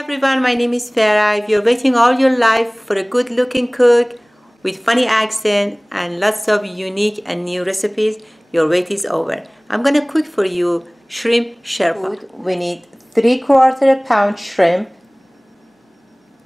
everyone, my name is Fara. If you're waiting all your life for a good looking cook with funny accent and lots of unique and new recipes, your wait is over. I'm gonna cook for you shrimp sherpa. We need three quarter a pound shrimp,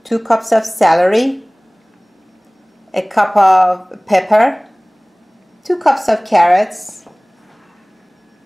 two cups of celery, a cup of pepper, two cups of carrots,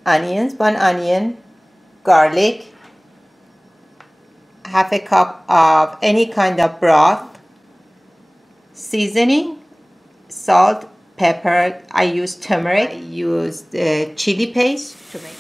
onions, one onion, garlic, half a cup of any kind of broth, seasoning, salt, pepper. I use turmeric. I use the chili paste to make.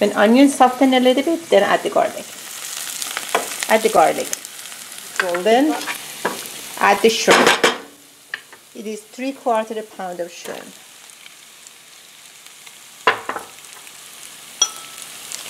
When onions soften a little bit, then add the garlic. Add the garlic. Golden. Add the shrimp. It is three quarter a pound of shrimp.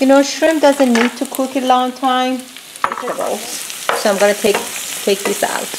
You know, shrimp doesn't need to cook a long time. So I'm gonna take take this out.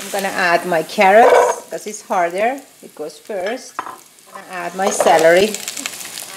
I'm gonna add my carrots because it's harder. It goes first. I'm gonna add my celery.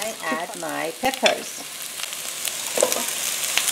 I add my peppers.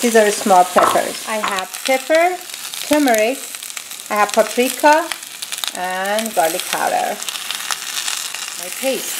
These are small peppers. I have pepper, turmeric, I have paprika and garlic powder. My paste,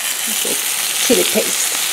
chili paste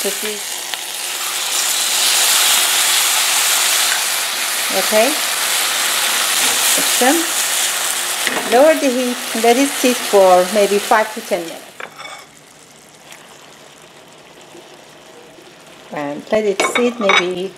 cookies. Okay, mix them. Lower the heat, let it sit for maybe 5 to 10 minutes. And let it sit maybe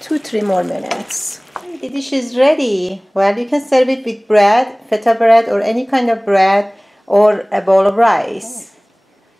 2-3 more minutes. The dish is ready. Well, you can serve it with bread, feta bread or any kind of bread or a bowl of rice.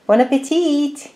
Bon appetit!